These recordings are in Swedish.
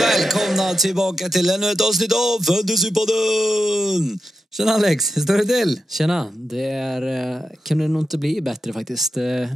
Välkomna tillbaka till ännu ett avsnitt av Fantasypodden! Tjena Alex, hur står det till? Tjena, det är, eh, kunde nog inte bli bättre faktiskt. Eh,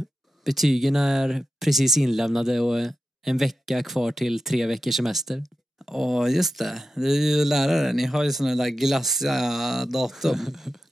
Betygen är precis inlämnade och en vecka kvar till tre veckors semester. Ja, just det. Du är ju lärare, ni har ju sådana där glassiga datum.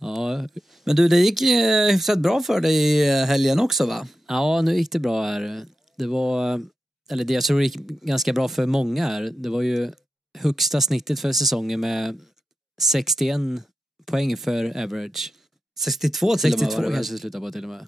Ja, Men du, det gick eh, hyfsat bra för dig i helgen också va? ja, nu gick det bra här. Det var, eller det jag tror det gick ganska bra för många här. Det var ju högsta snittet för säsongen med 61 poäng för average. 62 till och med 62 var det väl? kanske det slutade på till och med.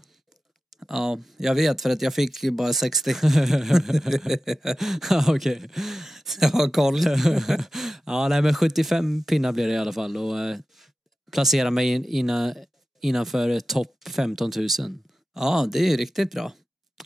Ja, jag vet för att jag fick ju bara 60. Ja, Okej. jag har koll. ja, nej men 75 pinnar blev det i alla fall och eh, placera mig in, inna, innanför topp 15 000. Ja, det är ju riktigt bra.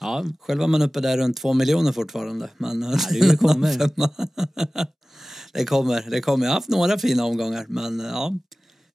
Ja, Själv var man uppe där runt två miljoner fortfarande. Men det kommer. det kommer, det kommer. Jag har haft några fina omgångar men ja.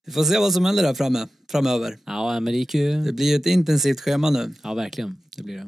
Vi får se vad som händer där framme, framöver. ja men det gick ju... Det blir ju ett intensivt schema nu. Ja, verkligen. Det blir det.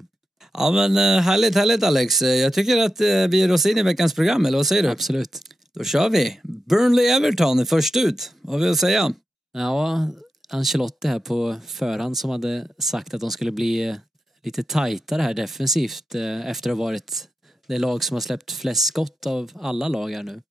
Ja men eh, härligt, härligt Alex. Jag tycker att eh, vi ger oss in i veckans program, eller vad säger du? Absolut. Då kör vi. Burnley-Everton är först ut. Vad har vi att säga? Ja, Ancelotti här på förhand som hade sagt att de skulle bli eh, lite tajtare här defensivt eh, efter att ha varit det lag som har släppt flest skott av alla lag här nu.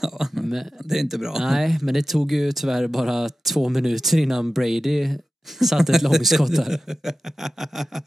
Ja, Men, det är inte bra. nej, men det tog ju tyvärr bara två minuter innan Brady satte ett långskott där.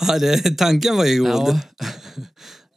Ja, det, tanken var ju god. Ja.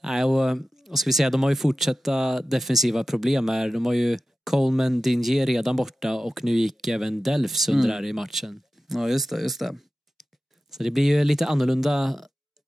Nej, och vad ska vi säga, de har ju fortsatta defensiva problem här. De har ju Coleman, Dingier redan borta och nu gick även Delf sönder Mm. i matchen. Ja, just det, just det. Så det blir ju lite annorlunda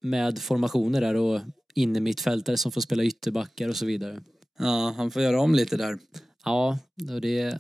med formationer där och inne mittfältare som får spela ytterbackar och så vidare. Ja, han får göra om lite där. Ja, och det,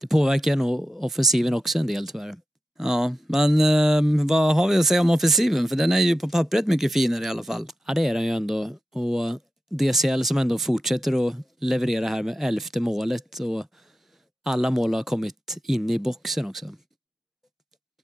det påverkar nog offensiven också en del tyvärr. Ja, men eh, vad har vi att säga om offensiven? För den är ju på pappret mycket finare i alla fall. Ja, det är den ju ändå. Och DCL som ändå fortsätter att leverera här med elfte målet och alla mål har kommit in i boxen också.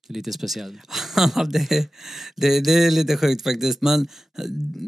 Lite speciellt. Ja, det, det, det är lite sjukt faktiskt. Men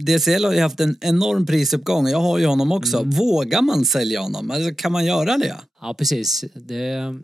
DCL har ju haft en enorm prisuppgång. Jag har ju honom också. Vågar man sälja honom? Alltså, kan man göra det? Ja, precis. Det,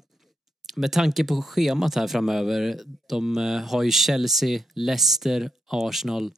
med tanke på schemat här framöver. De eh, har ju Chelsea, Leicester, Arsenal,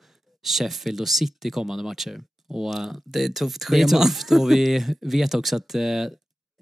Sheffield och City kommande matcher. Och eh, Det är ett tufft det är schema. tufft och vi vet också att eh,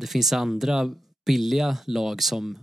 det finns andra billiga lag som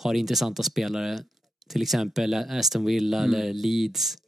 har intressanta spelare. Till exempel Aston Villa Mm. eller Leeds.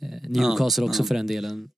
Eh, Newcastle Ja, också ja. för den delen.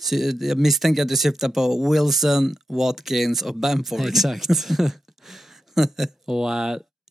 Så Jag misstänker att du syftar på Wilson, Watkins och Bamford. Exakt. och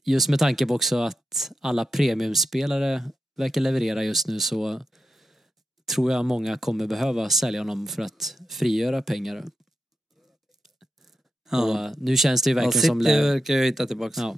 just med tanke på också att alla premiumspelare verkar leverera just nu så tror jag många kommer behöva sälja honom för att frigöra pengar. Och Ja. eh, nu känns det ju Ja, verkligen City som... lä- verkar ju hitta tillbaka. Ja,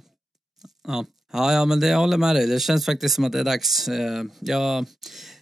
Ja. ja, ja, men det, jag håller med dig. Det känns faktiskt som att det är dags. Eh, Jag,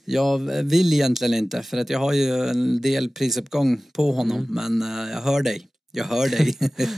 jag vill egentligen inte för att jag har ju en del prisuppgång på honom. Mm. Men eh, jag hör dig. Jag hör dig.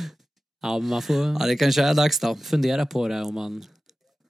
ja man får ja, det kanske är dags då. fundera på det om man...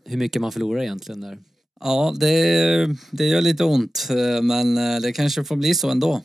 Hur mycket man förlorar egentligen där. Ja, det, det gör lite ont. eh, Men eh, det kanske får bli så ändå.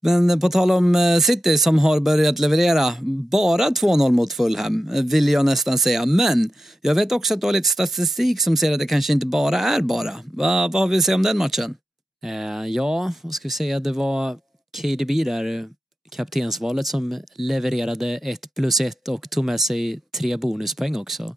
Men på tal om eh, City som har börjat leverera bara 2-0 mot Fulham vill jag nästan säga. Men jag vet också att du har lite statistik som säger att det kanske inte bara är bara. Va, vad har vi att säga om den matchen? Eh, ja, vad ska vi säga, det var KDB där, kaptensvalet som levererade ett plus ett och tog med sig tre bonuspoäng också.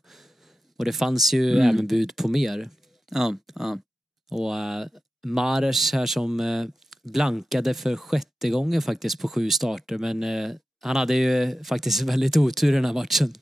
Och det fanns ju Mm. även bud på mer. Ja, ja. Och uh, Mares här som eh, blankade för sjätte gången faktiskt på sju starter men eh, han hade ju faktiskt väldigt otur i den här matchen.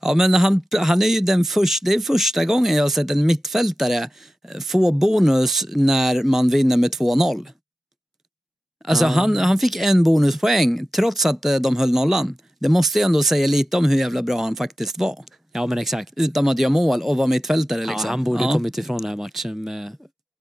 Ja men han, han är ju den första, det är första gången jag har sett en mittfältare få bonus när man vinner med 2-0. Alltså Ja. han, han fick en bonuspoäng trots att de höll nollan. Det måste ju ändå säga lite om hur jävla bra han faktiskt var. Ja men exakt. Utan att göra mål och vara mittfältare liksom. Ja, han borde Ja, kommit ifrån den här matchen med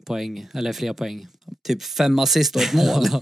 poäng, eller fler poäng. Typ fem assist och ett mål.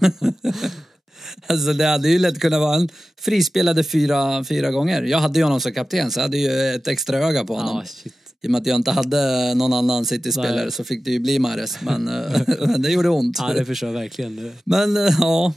Alltså det hade ju lätt kunnat vara en frispelade fyra, fyra gånger. Jag hade ju honom som kapten så jag hade ju ett extra öga på honom. Ja. I och med att jag inte hade någon annan City-spelare så fick det ju bli Mahrez. Men, eh, men det gjorde ont. ja, det förstår jag verkligen. Men eh, ja.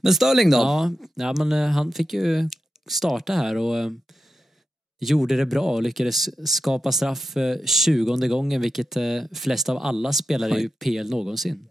Men Sterling då? Ja, ja men eh, han fick ju starta här och eh, gjorde det bra och lyckades skapa straff eh, 20 gången, vilket eh, flest av alla spelare i PL någonsin.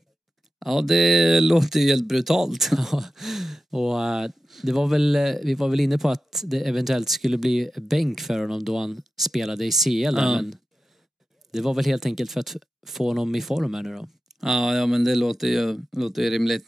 Ja, det låter ju helt brutalt. Ja, och eh, det var väl, eh, vi var väl inne på att det eventuellt skulle bli bänk för honom då han spelade i CL Ja. men det var väl helt enkelt för att få honom i form här nu då. Ja, ja men det låter ju, låter ju rimligt.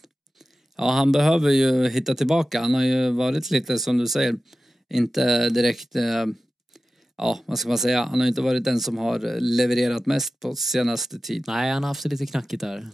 Ja, han behöver ju hitta tillbaka. Han har ju varit lite, som du säger, inte direkt... Eh, ja, vad ska man säga? Han har inte varit den som har levererat mest på senaste tid. Nej, han har haft det lite knackigt där.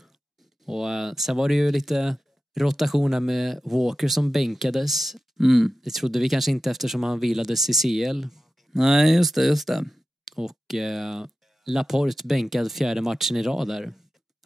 Och eh, sen var det ju lite rotationer med Walker som bänkades. Mm. Det trodde vi kanske inte eftersom han vilades i CL. Nej, just det, just det. Och eh, Laporte bänkad fjärde matchen i rad där.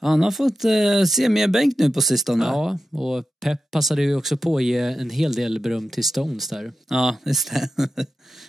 Han har fått eh, se mer bänk nu på sistone. Ja, och Pep passade ju också på att ge en hel del beröm till Stones där. Ja, just det.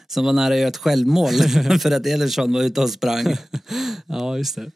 Som var nära att göra ett självmål för att Ederson var ute och sprang. Ja, just det.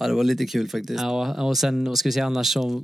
Ja, det var lite kul faktiskt. Ja, och sen, vad ska vi säga annars så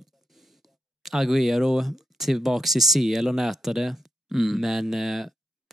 Agüero tillbaks i CL och nätade. Mm. Men eh,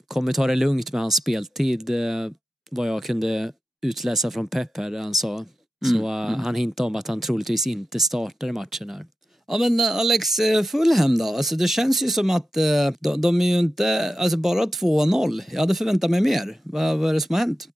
kommer ta det lugnt med hans speltid eh, vad jag kunde utläsa från Pep här, där han sa. Så Mm, eh, mm. han hintade om att han troligtvis inte startar i matchen här. Ja men eh, Alex eh, Fulham då? Alltså det känns ju som att de, de är ju inte, alltså bara 2-0. Jag hade förväntat mig mer. Vad, vad är det som har hänt?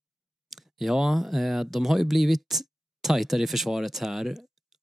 Ja, de har ju blivit tajtare i försvaret här.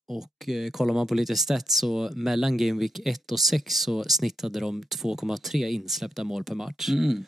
Och kollar man på lite stats så mellan Game Week 1 och 6 så snittade de 2,3 insläppta mål per match. Mm.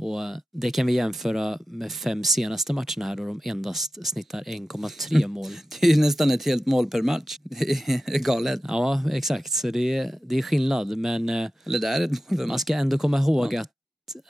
Och eh, det kan vi jämföra med fem senaste matcherna här då de endast snittar 1,3 mål. Det är ju nästan ett helt mål per match. Det är galet. Ja, exakt. Så det är, det är skillnad. Men eh, Eller det är ett mål per man ska ändå komma ihåg att,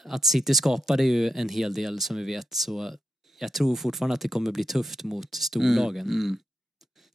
att City skapade ju en hel del som vi vet. Så jag tror fortfarande att det kommer bli tufft mot storlagen. Mm, mm.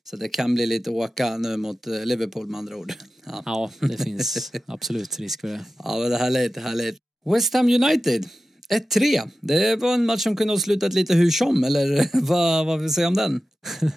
Så det kan bli lite åka nu mot eh, Liverpool med andra ord. Ja, Ja, det finns absolut risk för det. ja men det här är härligt. West Ham United. 1-3. Det var en match som kunde ha slutat lite hur som, eller vad, vad vill vi säga om den?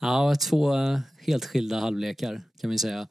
Ja, två eh, helt skilda halvlekar kan vi säga.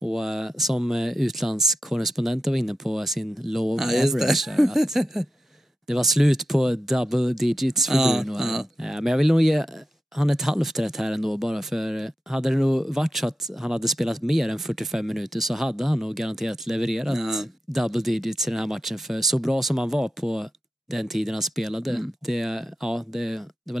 Och eh, som eh, utlandskorrespondenten var inne på sin low Ja, det. average där, att det var slut på double digits för Ja, Bruno. ja. Men jag vill nog ge han ett halvt rätt här ändå bara för eh, hade det nog varit så att han hade spelat mer än 45 minuter så hade han nog garanterat levererat Ja. double digits i den här matchen för så bra som han var på den tiden han spelade. Mm. Det, ja, det, det var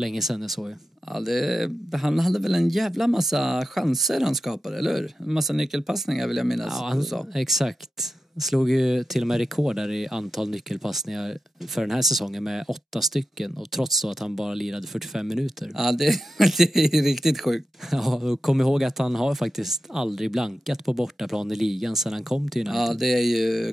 länge sedan jag såg. Ja, det, han hade väl en jävla massa chanser han skapade, eller hur? En massa nyckelpassningar vill jag minnas Ja, han, exakt. Slog ju till och med rekord där i antal nyckelpassningar för den här säsongen med åtta stycken och trots då att han bara lirade 45 minuter. Ja, det, det är riktigt sjukt. Ja, och kom ihåg att han har faktiskt aldrig blankat på bortaplan i ligan sedan han kom till United. Ja, det är ju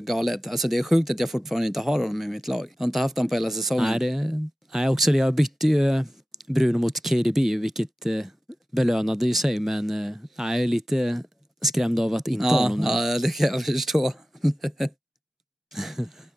galet. Alltså det är sjukt att jag fortfarande inte har honom i mitt lag. Jag har inte haft honom på hela säsongen. Nej, det, nej, också jag bytte ju Bruno mot KDB vilket eh, belönade ju sig men eh, jag är lite skrämd av att inte ha ja, honom nu. ja, det kan jag förstå.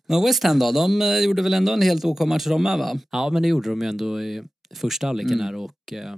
Men West Ham då? De eh, gjorde väl ändå en helt OK match de med va? Ja, men det gjorde de ju ändå i första halvleken Mm. här och eh,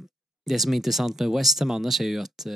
det som är intressant med West Ham annars är ju att eh,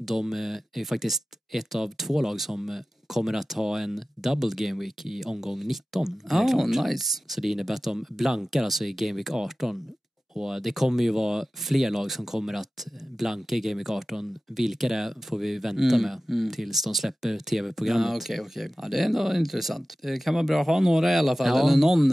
de eh, är ju faktiskt ett av två lag som eh, kommer att ha en double game week i omgång 19. när det är Ja, klart. nice. Så det innebär att de blankar alltså i game week 18 och det kommer ju vara fler lag som kommer att blanka i game week 18. Vilka det är får vi vänta Mm, med mm. tills de släpper tv-programmet. Ja, okej, okej. Ja, det är ändå intressant. Det kan vara bra att ha några i alla fall, Ja. eller någon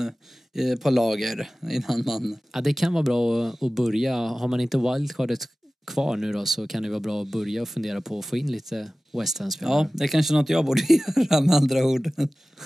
eh, på lager innan man... Ja, det kan vara bra att, att börja. Har man inte wildcardet kvar nu då så kan det vara bra att börja och fundera på att få in lite West Ham-spelare. Ja, det är kanske något jag borde göra med andra ord.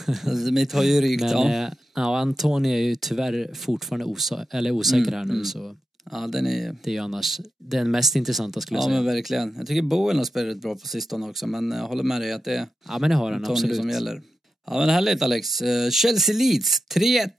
alltså, mitt har ju rykt, Men ja. ja. ja, Antoni är ju tyvärr fortfarande osa eller osäker Mm, här nu mm. så Ja, den är... det är ju annars den mest intressanta skulle jag Ja, säga. men verkligen. Jag tycker Bowen har spelat bra på sistone också, men jag håller med dig att det är Ja men det har han Tony absolut. som gäller. Ja, men härligt Alex. Eh, Chelsea Leeds, 3-1.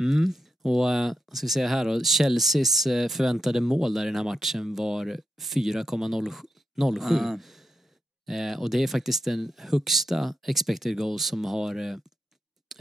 Mm. Och eh, vad ska vi säga här då, Chelseas eh, förväntade mål där i den här matchen var 4,07. Ja. Eh, och det är faktiskt den högsta expected goals som har eh,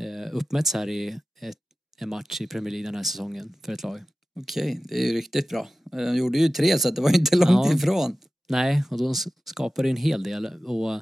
eh, uppmätts här i ett, en match i Premier League den här säsongen för ett lag. Okej, det är ju riktigt bra. De gjorde ju tre så det var inte långt Ja. ifrån. Nej, och de skapade en hel del och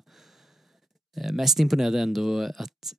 eh, mest imponerande ändå att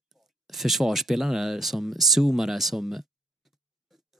försvarsspelarna där som Zuma där som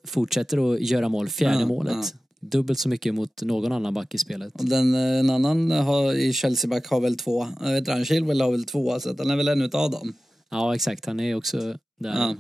fortsätter att göra mål, fjärde Ja, målet. Dubbelt så mycket mot någon annan back i spelet. Och den, eh, en annan har, i Chelsea-back har väl två. Jag vet inte, Chilwell har väl två, så att han är väl en utav dem. Ja, exakt. Han är också där. Ja.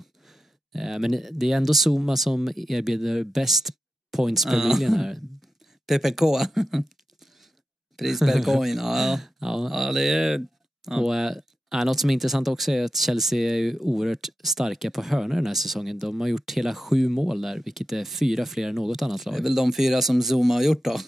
Eh, Men det är ändå Zuma som erbjuder bäst points per Ja. million här. PPK. Pris per coin, ja. ja. Ja. Ja, det är... Ja. Och, äh, något som är intressant också är att Chelsea är ju oerhört starka på hörnor den här säsongen. De har gjort hela sju mål där, vilket är fyra fler än något annat Det är lag. väl de fyra som Zuma har gjort då.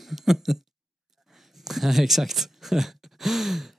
Exakt.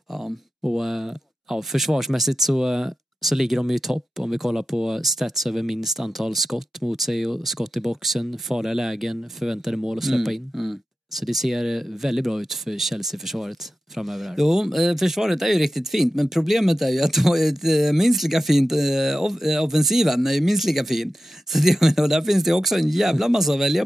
Ja. Och eh, ja, försvarsmässigt så, så ligger de ju i topp om vi kollar på stats över minst antal skott mot sig och skott i boxen, farliga lägen, förväntade mål att släppa Mm, in. Mm. Så det ser eh, väldigt bra ut för Chelsea-försvaret framöver här. Jo, eh, försvaret är ju riktigt fint, men problemet är ju att de har ett eh, minst lika fint, off- offensiven är ju minst lika fin. Så det, och där finns det också en jävla massa att välja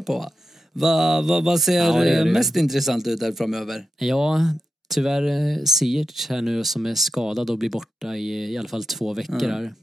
på. Vad vad vad ser Ja, det det. mest intressant ut där framöver? Ja, tyvärr Ziyech här nu som är skadad och blir borta i i alla fall två veckor Mm. här.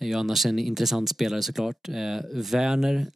Är ju annars en intressant spelare såklart. Eh, Werner,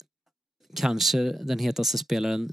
kanske den hetaste spelaren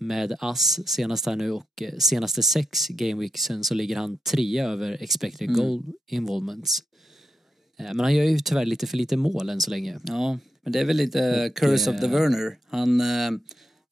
med ass senast här nu och eh, senaste sex gameweeksen så ligger han trea över expected Mm. goal involvements. Eh, men han gör ju tyvärr lite för lite mål än så länge. Ja, men det är väl lite Och, curse of the eh, Werner. Han eh,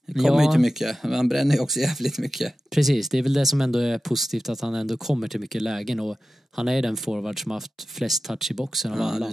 kommer ju Ja. inte mycket, men han bränner ju också jävligt mycket. Precis, det är väl det som ändå är positivt att han ändå kommer till mycket lägen och han är den forward som haft flest touch i boxen av Ja, alla.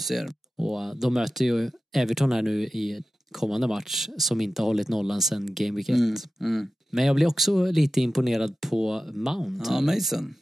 Och de möter ju Everton här nu i kommande match som inte har hållit nollan sedan Game Week 1. Mm, mm. Men jag blir också lite imponerad på Mount. Ja, Mason.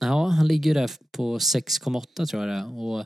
Ja, han ligger ju där på 6,8 tror jag det är. Och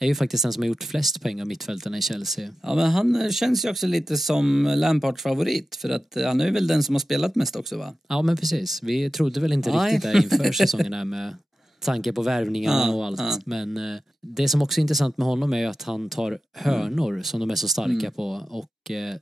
är ju faktiskt den som har gjort flest poäng av mittfältarna i Chelsea. Ja, men han eh, känns ju också lite som Lampards favorit, för att eh, han är väl den som har spelat mest också va? Ja men precis, vi trodde väl inte Nej. riktigt det inför säsongen här med tanke på värvningarna Ja, och allt. ja. Men eh, det som också är intressant med honom är ju att han tar hörnor som de är så starka Mm. på och eh,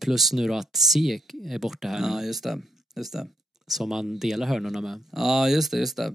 plus nu då att Siek är borta här Ja, just det. Just det. som han delar hörnorna med. Ja, just det, just det.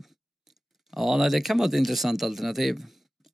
Ja, nej, det kan vara ett intressant alternativ.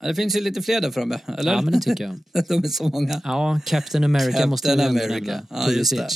Det finns ju lite fler där framme, eller? Ja men det tycker jag. De är så många. Ja, Captain America Captain måste vi America. nämna. Ja, just det.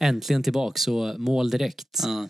Äntligen tillbaka så mål direkt. Ja.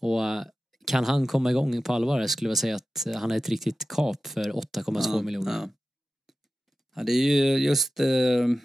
Och kan han komma igång på allvar skulle jag säga att eh, han är ett riktigt kap för 8,2 ja, miljoner. Ja. ja, det är ju just eh,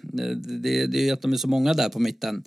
det, det är ju att de är så många där på mitten.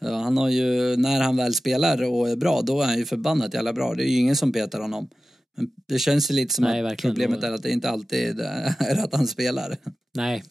Han har ju, när han väl spelar och är bra, då är han ju förbannat jävla bra. Det är ju ingen som petar honom. Men det känns ju lite som Nej, att verkligen. problemet är att det inte alltid är att han spelar. Nej,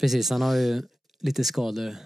precis. Han har ju lite skador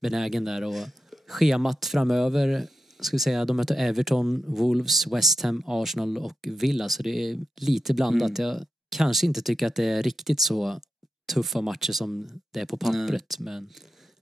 benägen där och schemat framöver ska vi säga, de möter Everton, Wolves, West Ham, Arsenal och Villa så det är lite blandat. Mm. Jag kanske inte tycker att det är riktigt så tuffa matcher som det är på pappret men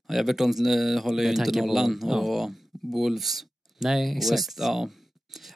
Ja, Everton eh, håller ju inte på- nollan ja. och Wolves nej exakt. West, ja.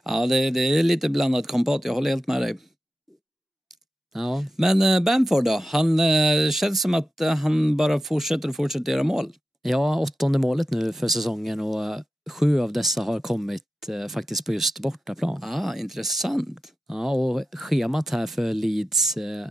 Ja, det, det är lite blandat kompott, jag håller helt med dig. Ja, Men eh, Bamford då? Han eh, känns som att han bara fortsätter och fortsätter göra mål. ja, åttonde målet nu för säsongen och sju av dessa har kommit eh, faktiskt på just bortaplan. Ah, intressant. Ja, och schemat här för Leeds eh,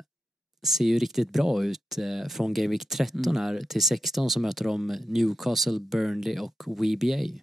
ser ju riktigt bra ut. Eh, från Game Week 13 Mm. här till 16 så möter de Newcastle, Burnley och WBA.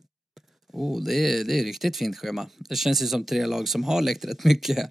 Oh, det, är, det är riktigt fint schema. Det känns ju som tre lag som har läckt rätt mycket.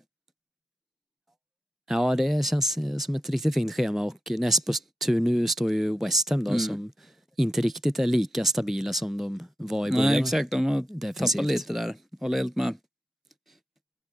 Ja, det känns eh, som ett riktigt fint schema och näst på tur nu står ju West Ham då Mm. som inte riktigt är lika stabila som de var i början. Nej, exakt. De har Defensivt. tappat lite där. Håller helt med.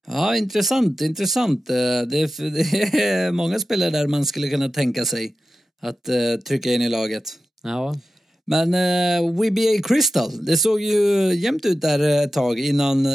Ja, intressant, intressant. Eh, Det är, det är många spelare där man skulle kunna tänka sig att eh, trycka in i laget. Ja, Men eh, WBA Crystal, det såg ju jämnt ut där ett tag innan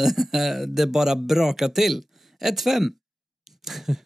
det bara brakade till. 1-5.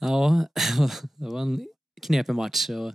ja, det var en knepig match. Och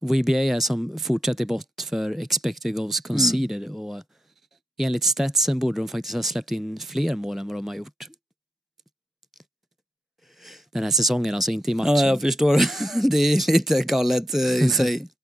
WBA är som fortsätter bort för expected goals conceded och enligt statsen borde de faktiskt ha släppt in fler mål än vad de har gjort. Den här säsongen, alltså inte i matchen. Ja, jag förstår. Det är lite galet eh, i sig.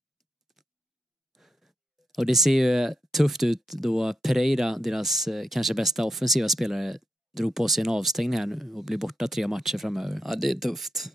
Och det ser ju tufft ut då Pereira, deras eh, kanske bästa offensiva spelare, drog på sig en avstängning här nu och blir borta tre matcher framöver. Ja, det är tufft.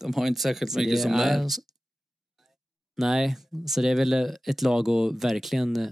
De har inte särskilt Så mycket det som det är. Nej, så det är väl ett lag att verkligen eh,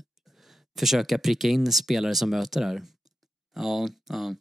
försöka pricka in spelare som möter här. Ja, ja.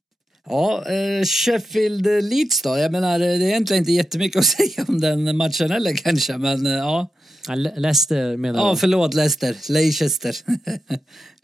Ja, eh, Sheffield Leeds då? Jag menar, det är egentligen inte jättemycket att säga om den matchen heller kanske, men eh, ja. Ja, Le- Leicester menar Ja, du? förlåt Leicester. Leicester.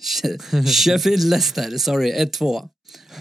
She- Sheffield Leicester, sorry, 1-2.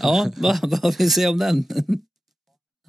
Ja, vad, vad vill vi säga om den?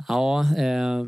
Ja, eh,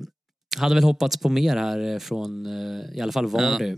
hade väl hoppats på mer här eh, från eh, i alla fall Vardy.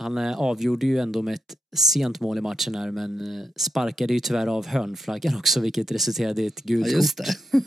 Han eh, avgjorde ju ändå med ett sent mål i matchen här men eh, sparkade ju tyvärr av hörnflaggan också vilket resulterade i ett Ja, gult just kort. det.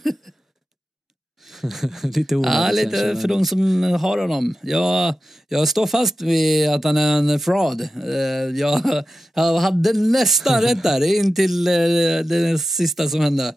lite onödigt Ja, kanske, lite men- för de som har honom. Jag, jag står fast vid att han är en fraud. Eh, Jag, jag hade nästan rätt där, in till det sista som hände.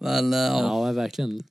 Men ja. Ja, verkligen.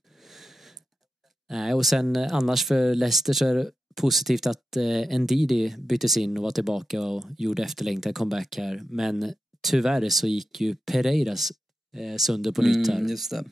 Nej, och sen annars för Leicester så är det positivt att eh, Ndidi byttes in och var tillbaka och gjorde efterlängtad comeback här. Men tyvärr så gick ju Pereiras eh, sönder på nytt här Mm, just det.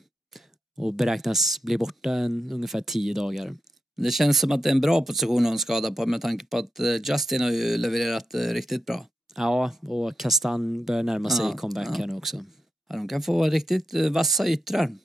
och beräknas bli borta en, ungefär tio dagar. Det känns som att det är en bra position att ha en skada på med tanke på att eh, Justin har ju levererat eh, riktigt bra. Ja, och Kastan börjar närma sig Ja, comeback ja. här nu också. Ja, de kan få riktigt eh, vassa yttrar.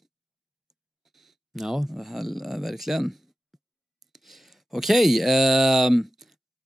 Ja, verkligen. Okej. ehm,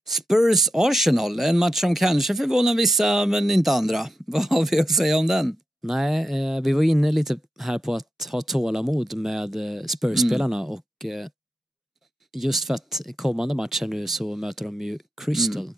Spurs Arsenal, en match som kanske förvånar vissa men inte andra. Vad har vi att säga om den? nej, eh, vi var inne lite här på att ha tålamod med eh, Spurs-spelarna och eh, just för att kommande match här nu så möter de ju Crystal.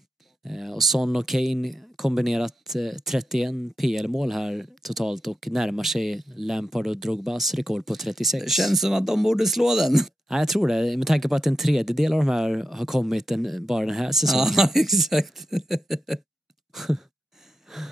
Eh, och Son och Kane kombinerat eh, 31 PL-mål här totalt och närmar sig Lampard och Drogbas rekord på 36. Det känns som att de borde slå den. Nej, jag tror det. Med tanke på att en tredjedel av de här har kommit en, bara den här säsongen. Ja, exakt.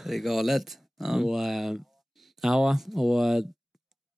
det är galet. Ja. Och, eh, ja, och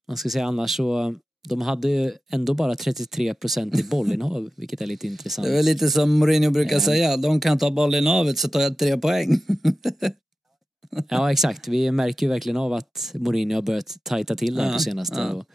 man ska säga annars så de hade ju ändå bara 33 procent i bollinnehav, vilket är lite intressant. Det är väl lite som Mourinho brukar Ja. säga, de kan ta bollen av ett så tar jag tre poäng. Ja, exakt. Vi märker ju verkligen av att Mourinho har börjat tajta till det här Ja, på senaste. ja. Och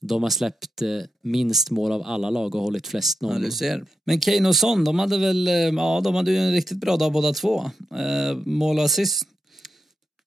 de har släppt eh, minst mål av alla lag och hållit flest Ja, nollor. du ser. Men Kane och Son, de hade väl, eh, ja de hade ju en riktigt bra dag båda två. Eh, mål och assist.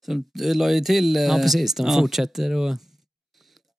Så du la ju till... eh, Ja, precis. De ja. fortsätter att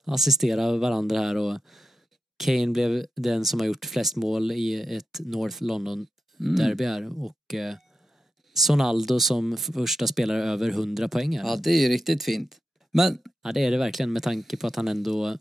assistera varandra här och Kane blev den som har gjort flest mål i ett North London Mm. derby här och eh, Sonaldo som första spelare över 100 poäng här. Ja, det är ju riktigt fint. Men Ja, det är det verkligen med tanke på att han ändå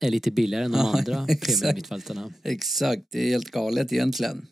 är lite billigare än de Ja, andra premiummittfältarna. exakt, det är helt galet egentligen.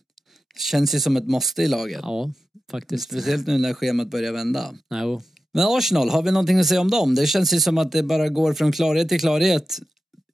Känns ju som ett måste i laget. Ja, faktiskt. Speciellt nu när schemat börjar vända. Jo. Men Arsenal, har vi någonting att säga om dem? Det känns ju som att det bara går från klarhet till klarhet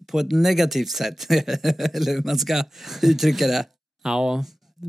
på ett negativt sätt. Eller hur man ska uttrycka det. Ja,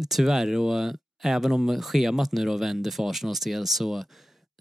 tyvärr. Och även om schemat nu då vänder för Arsenals del så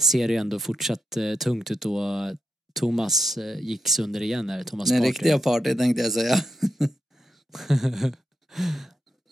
ser det ju ändå fortsatt eh, tungt ut då Thomas eh, gick sönder igen här, Thomas Den Partey. riktiga party tänkte jag säga.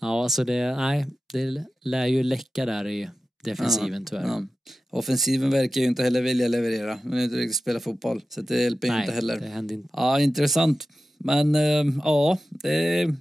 ja, så det, nej, det lär ju läcka där i defensiven tyvärr. Ja. Offensiven verkar ju inte heller vilja leverera. Men inte riktigt spela fotboll. Så det hjälper nej, inte heller. det hände inte. Ja, intressant. Men eh, ja, det...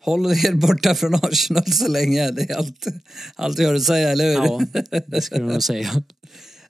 Håll er borta från Arsenal så länge. Det är allt, allt jag har att säga, eller hur? Ja, det skulle jag nog säga.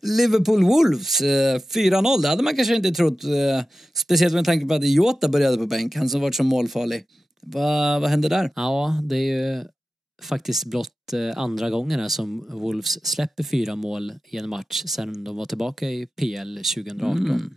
Liverpool Wolves, eh, 4-0. Det hade man kanske inte trott. Eh, speciellt med tanke på att Jota började på bänk. Han som varit så målfarlig. Va, vad hände där? Ja, det är ju faktiskt blott eh, andra gången här som Wolves släpper fyra mål i en match sen de var tillbaka i PL 2018. Mm.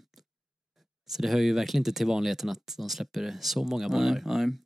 Så det hör ju verkligen inte till vanligheten att de släpper så många Nej, bollar. nej.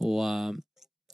Och uh,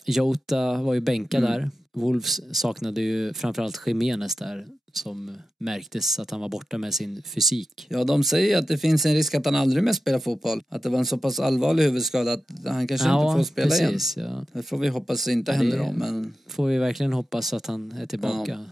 Jota var ju bänkad Mm. där. Wolves saknade ju framförallt Jimenez där som märktes att han var borta med sin fysik. Ja, de säger att det finns en risk att han aldrig mer spelar fotboll. Att det var en så pass allvarlig huvudskada att han kanske inte får spela igen. precis, Ja. Det får vi hoppas inte Ja, händer det- då, men Får vi verkligen hoppas att han är tillbaka.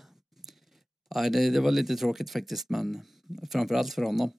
Nej, det, det var lite tråkigt faktiskt, men framförallt för honom.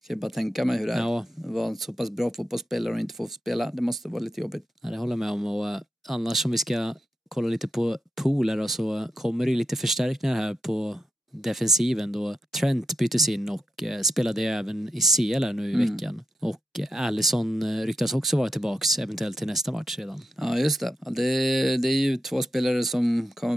Jag kan bara tänka mig hur det är. Ja, att vara en så pass bra fotbollsspelare och inte få spela. Det måste vara lite jobbigt. Ja, det håller jag med om. Och eh, annars om vi ska kolla lite på pooler och så kommer det lite förstärkningar här på defensiven då Trent byttes in och eh, spelade även i CL här nu i Mm. veckan. Och eh, Allison eh, ryktas också vara tillbaks eventuellt till nästa match redan. Ja, just det. Ja, det, det är ju två spelare som kommer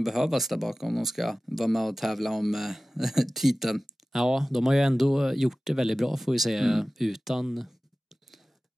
behövas där bakom om de ska vara med och tävla om titeln. Ja, de har ju ändå gjort det väldigt bra får vi säga Mm. utan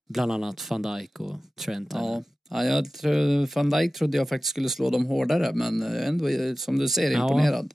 bland annat van Dijk och Trent. Ja. Ja, jag tror, Van Dijk trodde jag faktiskt skulle slå dem hårdare, men ändå som du ser imponerad.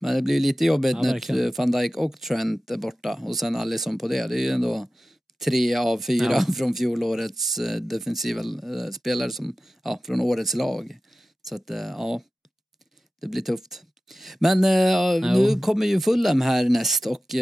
Men det blir ju lite jobbigt Ja, när eh, Van Dijk och Trent är borta och sen Alisson på det. Det är ju ändå tre av fyra Ja. från fjolårets eh, defensiva eh, spelare som, ja, från årets lag. Så att, ja, det blir tufft. Men eh, nu kommer ju Fulham här näst och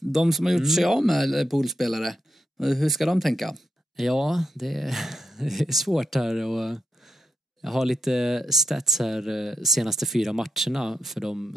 de som har gjort Mm. sig av med poolspelare, eh, hur ska de tänka? Ja, det är, det är svårt här och jag har lite stats här senaste fyra matcherna för de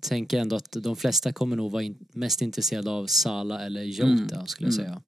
tänker ändå att de flesta kommer nog vara in, mest intresserade av Sala eller Jota Mm, skulle jag mm. säga.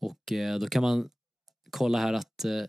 Och eh, då kan man kolla här att eh,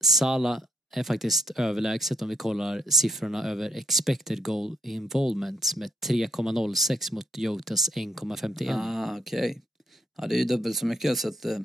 Sala är faktiskt överlägset om vi kollar siffrorna över expected goal involvement med 3,06 mot Jotas 1,51. Ah, okej. Ja, det är ju dubbelt så mycket så att eh,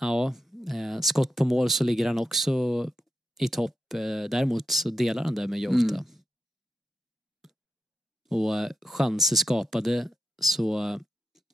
Ja, eh, skott på mål så ligger han också i topp. Eh, däremot så delar han det med Jota. Mm. Och eh, chanser skapade så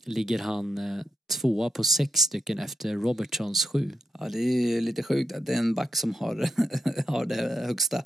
ligger han eh, tvåa på sex stycken efter Robertsons sju. Ja, det är ju lite sjukt att det är en back som har, har det högsta.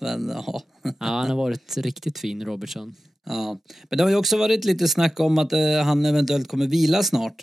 Men ja. Ja, han har varit riktigt fin, Robertson. ja. Men det har ju också varit lite snack om att eh, han eventuellt kommer vila snart.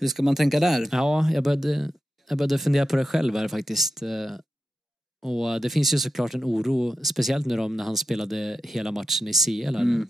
Hur ska man tänka där? Ja, jag började, jag började fundera på det själv här faktiskt. Och det finns ju såklart en oro, speciellt nu då när han spelade hela matchen i CL här. Mm.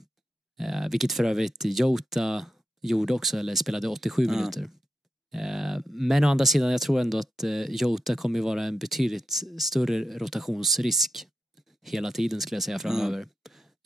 Eh, vilket för övrigt Jota gjorde också, eller spelade 87 Ja. minuter. Eh, men å andra sidan, jag tror ändå att eh, Jota kommer vara en betydligt större rotationsrisk hela tiden skulle jag säga framöver.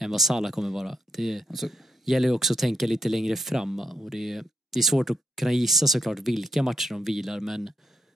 Än vad Salah kommer vara. Det Alltså, gäller ju också att tänka lite längre fram och det är, det är svårt att kunna gissa såklart vilka matcher de vilar men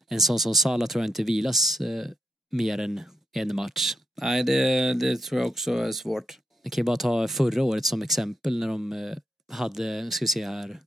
en sån som Salah tror jag inte vilas eh, mer än en match. nej, det, det tror jag också är svårt. Jag kan ju bara ta förra året som exempel när de eh, hade, ska vi se här,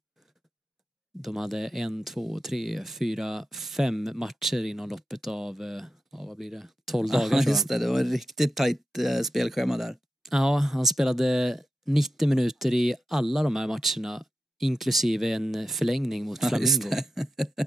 de hade en, två, tre, fyra, fem matcher inom loppet av, eh, ja vad blir det, 12 dagar Ja, tror jag. just det, det var ett riktigt tajt eh, spelschema där. Ja, han spelade 90 minuter i alla de här matcherna inklusive en förlängning mot Ja, Flamingo. det.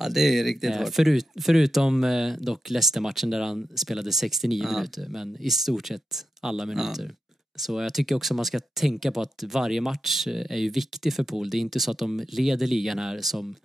ja, det är riktigt Eh, hårt. förut, förutom eh, dock Leicester-matchen där han spelade 69 Ja. minuter, men i stort sett alla minuter. Så jag tycker också man ska tänka på att varje match eh, är ju viktig för Pool. Det är inte så att de leder ligan här som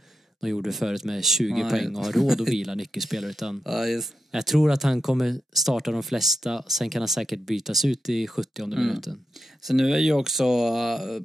de gjorde förut med 20 Nej. poäng och har råd att vila nyckelspelare utan Ja, jag tror att han kommer starta de flesta, sen kan han säkert bytas ut i 70 Mm. minuten. Så nu är ju också,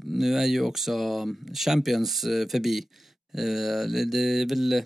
nu är ju också Champions förbi. Eh, Det är väl, eh,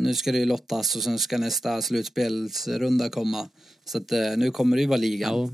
nu ska det ju lottas och sen ska nästa slutspelsrunda komma. Så att eh, nu kommer det ju vara ligan. Ja,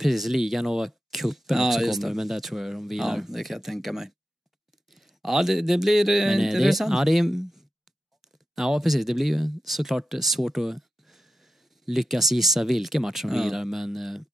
precis, ligan och cupen Ja, också kommer, det. men där tror jag de Ja, vilar. det kan jag tänka mig. Ja, det, det blir Men, eh, det, intressant. ja, det är, ja, precis. Det blir ju såklart svårt att lyckas gissa vilken match som Ja. vilar, men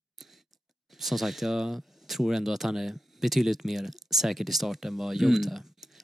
som sagt, jag tror ändå att han är betydligt mer säker till start än vad Jota Mm. är.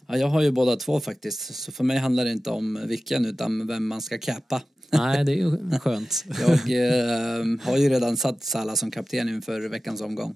Ja, jag har ju båda två faktiskt. Så för mig handlar det inte om vilken utan vem man ska cappa. Nej, det är ju skönt. Jag eh, har ju redan satt Salah som kapten inför veckans omgång.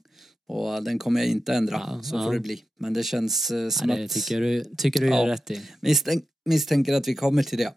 Och den kommer jag inte ändra, Ja, så ja. får det bli. Men det känns eh, som Nej, det att tycker du, tycker du Ja. gör rätt i. misstänk, misstänker att vi kommer till det.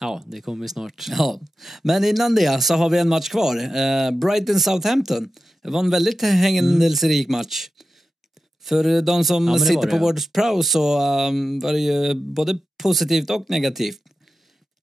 Ja, det kommer snart. Ja. Men innan det så har vi en match kvar. Eh, Brighton-Southampton. Det var en väldigt händelserik match. För de som Ja, sitter det, på ja. Words Pro så um, var det ju både positivt och negativt.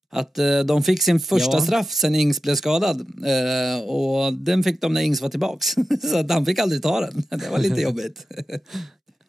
Att eh, de fick sin första Ja. straff sen Ings blev skadad. Eh, och den fick de när Ings var tillbaks. så att han fick aldrig ta den. Det var lite jobbigt.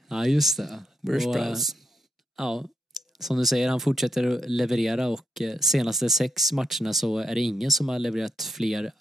Ja, just det. Bruce Och, Prowse. Ja, som du säger, han fortsätter att leverera och senaste sex matcherna så är det ingen som har levererat fler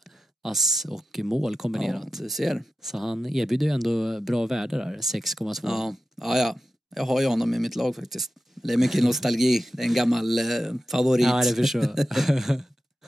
ass och mål Ja, kombinerat. du ser. Så han erbjuder ju ändå bra värde där, 6,2. Ja, ja, ja. Jag har ju honom i mitt lag faktiskt. Det är mycket nostalgi. Det är en gammal eh, favorit. Ja, det förstår jag.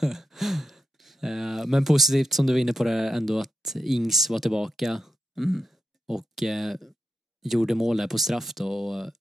Eh, Men positivt som du var inne på det ändå att Ings var tillbaka Mm. och eh, gjorde mål där på straff då. Och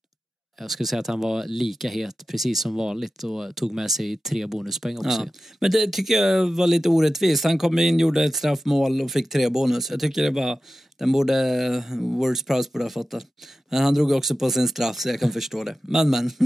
jag skulle säga att han var lika het precis som vanligt och tog med sig tre bonuspoäng också. Ja. Men det tycker jag var lite orättvist. Han kom in, gjorde ett straffmål och fick tre bonus. Jag tycker det var, den borde, Words Prowse borde ha fått det. Men han drog också på sin straff så jag kan förstå det. Men men.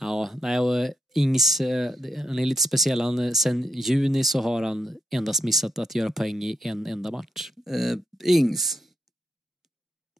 Ja, nej och Ings, eh, han är lite speciell. Han, eh, sen juni så har han endast missat att göra poäng i en enda match. Eh, Ings,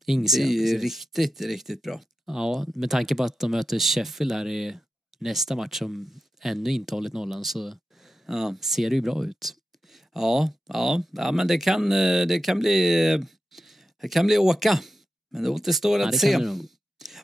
Ings, det är ju precis. riktigt, riktigt bra. Ja, med tanke på att de möter Sheffield här i nästa match som ännu inte hållit nollan så Ja, ser det ju bra ut. ja, ja, ja men det kan, eh, det kan bli, det kan bli åka. Men det återstår Ja, att det se.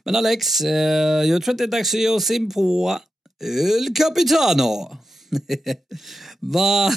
Men Alex, eh, jag tror att det är dags att ge oss in på El Capitano. vad,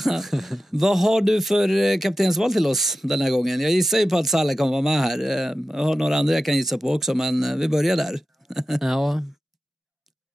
vad har du för eh, kaptensval till oss den här gången? Jag gissar ju på att Salah kommer vara med här. Eh, Jag har några andra jag kan gissa på också, men eh, vi börjar där. Ja,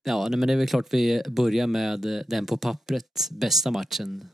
ja men det är väl klart vi börjar med den på pappret bästa matchen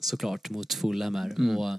såklart mot Fulham här. Mm. Och,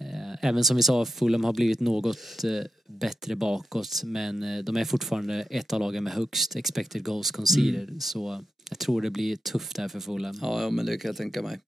eh, även som vi sa, Fulham har blivit något eh, bättre bakåt men eh, de är fortfarande ett av lagen med högst expected goals conceded. Så jag tror det blir tufft här för Fulham. Ja, ja, men det kan jag tänka mig.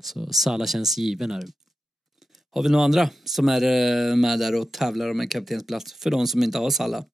Så Salah känns given här. Har vi några andra som är eh, med där och tävlar om en kaptensplats för de som inte har Salah?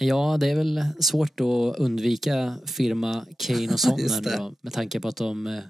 Ja, det är väl svårt att undvika firma Kane och Son med tanke på att de eh,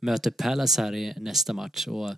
möter Palace här i nästa match. Och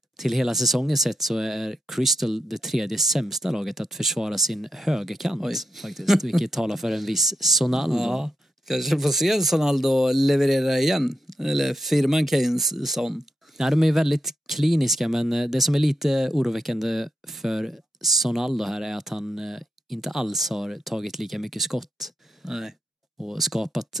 till hela säsongen sett så är Crystal det tredje sämsta laget att försvara sin högerkant Oj. faktiskt, vilket talar för en viss Sonaldo. Ja, kanske får se Sonaldo leverera igen. Eller firman Keynes son. Nej, de är väldigt kliniska men eh, det som är lite oroväckande för Sonaldo här är att han eh, inte alls har tagit lika mycket skott. Nej. Och skapat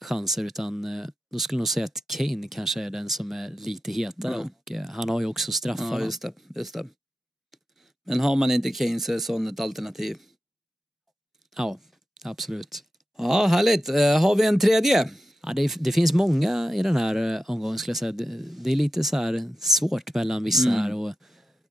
chanser utan eh, då skulle jag nog säga att Kane kanske är den som är lite hetare Ja. och eh, han har ju också straffarna. Ja, just det, just det. Men har man inte Kane så är Son ett alternativ. Ja, absolut. Ja, härligt. Eh, har vi en tredje? Ja, det, det finns många i den här omgången skulle jag säga. Det, det är lite så här svårt mellan vissa Mm. här och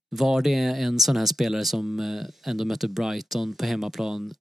var det en sån här spelare som ändå möter Brighton på hemmaplan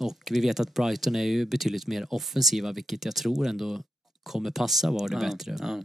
och vi vet att Brighton är ju betydligt mer offensiva vilket jag tror ändå kommer passa var det ja, bättre. Ja,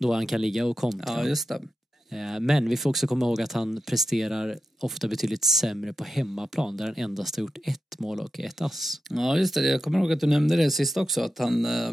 Då han kan ligga och kontra. ja, just det. Eh, Men vi får också komma ihåg att han presterar ofta betydligt sämre på hemmaplan där han endast har gjort ett mål och ett ass. Ja, just det. Jag kommer ihåg att du nämnde det sist också. Att han, eh,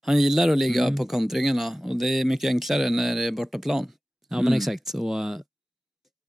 han gillar att ligga Mm. på kontringarna. Och det är mycket enklare när det är bortaplan. Ja men Mm. exakt. Och,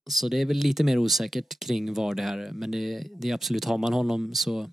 så det är väl lite mer osäkert kring var det här men det, det är absolut, har man honom så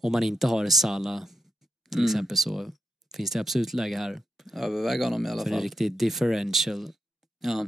om man inte har Sala till Mm. exempel så finns det absolut läge här Överväg honom i alla för en fall. riktig differential. Ja,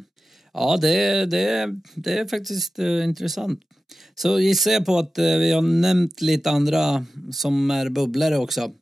ja det, det, det är faktiskt eh, intressant. Så gissar jag på att eh, vi har nämnt lite andra som är bubblare också.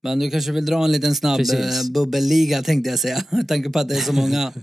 Men du kanske vill dra en liten snabb Precis. eh, bubbelliga tänkte jag säga. Med tanke på att det är så många.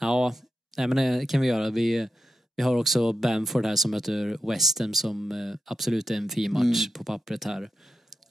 Ja, nej men det kan vi göra. Vi, vi har också Bamford här som möter West Ham som eh, absolut är en fin match Mm. på pappret här.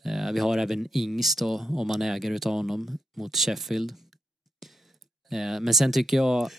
Eh, Vi har även Ings då, om man äger utav honom, mot Sheffield. Eh, Men sen tycker jag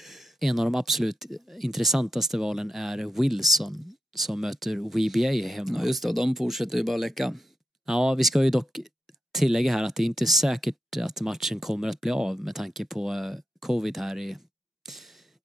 en av de absolut intressantaste valen är Wilson som möter WBA hemma. Ja, just det, och de fortsätter ju bara läcka. Ja, vi ska ju dock tillägga här att det är inte säkert att matchen kommer att bli av med tanke på eh, covid här i,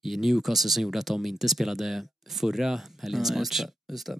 i Newcastle som gjorde att de inte spelade förra helgens Ja, just match. det, just det.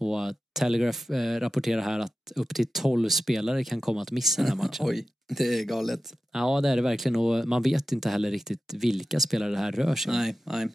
Och eh, Telegraph eh, rapporterar här att upp till 12 spelare kan komma att missa den här matchen. Oj, det är galet. Ja, det är det verkligen och man vet inte heller riktigt vilka spelare det här rör sig om. Nej, nej.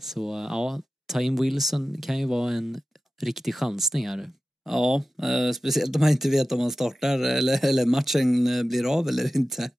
Så eh, ja, in Wilson kan ju vara en riktig chansning här. Ja, eh, speciellt om man inte vet om man startar eller, eller matchen eh, blir av eller inte.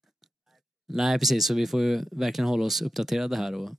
Nej, precis, så vi får ju verkligen hålla oss uppdaterade här och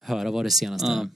höra vad det senaste Ja. är.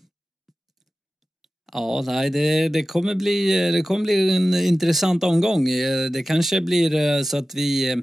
Ja, nej, det, det, kommer bli, det kommer bli en intressant omgång. Eh, Det kanske blir eh, så att vi, eh,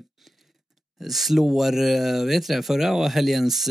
slår vet du, förra helgens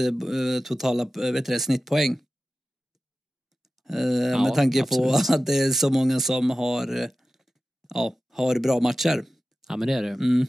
totala vet du, snittpoäng. Ja, med tanke absolut. på att det är så många som har, ja, har bra matcher. Ja men det är det. Mm.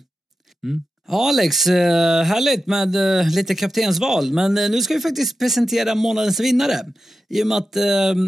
Mm. Ja Alex, eh, härligt med eh, lite kaptensval. Men eh, nu ska vi faktiskt presentera månadens vinnare. I och med att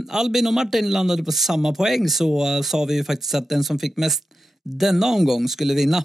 Albin och Martin landade på samma poäng så sa vi ju faktiskt att den som fick mest denna omgång skulle vinna.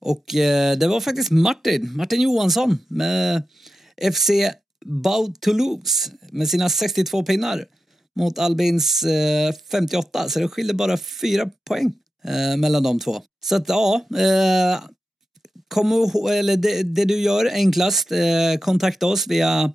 Och det var faktiskt Martin, Martin Johansson med FC Bout Toulouse med sina 62 pinnar mot Albins 58. Så det skiljer bara fyra poäng mellan de två. Så att ja, kom ihåg, eller det, det, du gör enklast, eh, kontakta oss via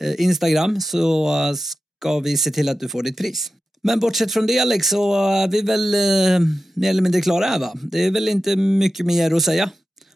eh, Instagram så ska vi se till att du får ditt pris. Men bortsett från det Alex så är vi väl eh, mer eller mindre klara här va? Det är väl inte mycket mer att säga.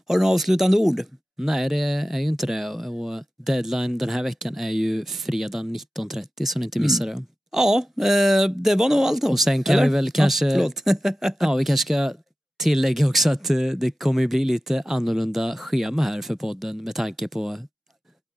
Har du några avslutande ord? Nej, det är ju inte det. Och deadline den här veckan är ju fredag 19.30 så ni inte missar det. Mm. Ja, eh, det var nog allt då. Och sen kan Eller? vi väl kanske... Ja, ja, vi kanske ska tillägga också att eh, det kommer ju bli lite annorlunda schema här för podden med tanke på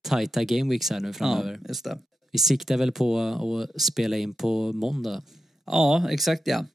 tajta gameweeks här nu framöver. Ja, just det. Vi siktar väl på att spela in på måndag. Ja, exakt ja.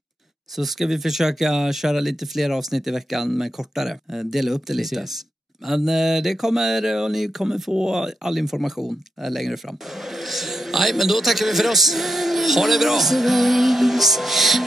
Så ska vi försöka köra lite fler avsnitt i veckan med kortare. Eh, dela upp det lite. Precis. Men eh, det kommer och ni kommer få all information längre fram. Nej, men då tackar vi för oss. Ha det bra!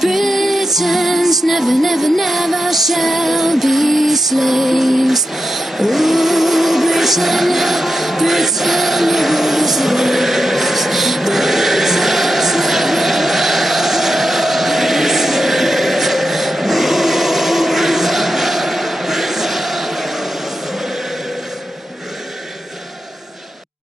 Britons never, never, never shall be slaves. Oh, Britannia, Britannia.